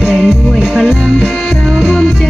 แต่งด้วยพลังเราร่วมใจ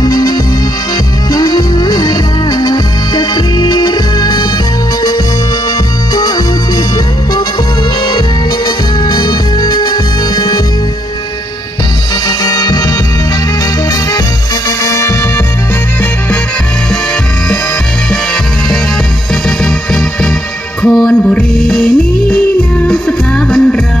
รบุรีนี้นามสถาบันเรา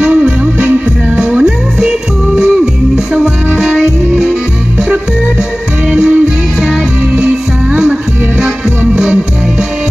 น้องหลวงเป็งเรานั้นสีทองเด่นสวายประพฤติเป็นวิชาดีสามัคคีรักรวมรวมใจ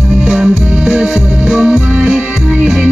ทำความดีเพื่อส่วนรวมไว้ให้เด่น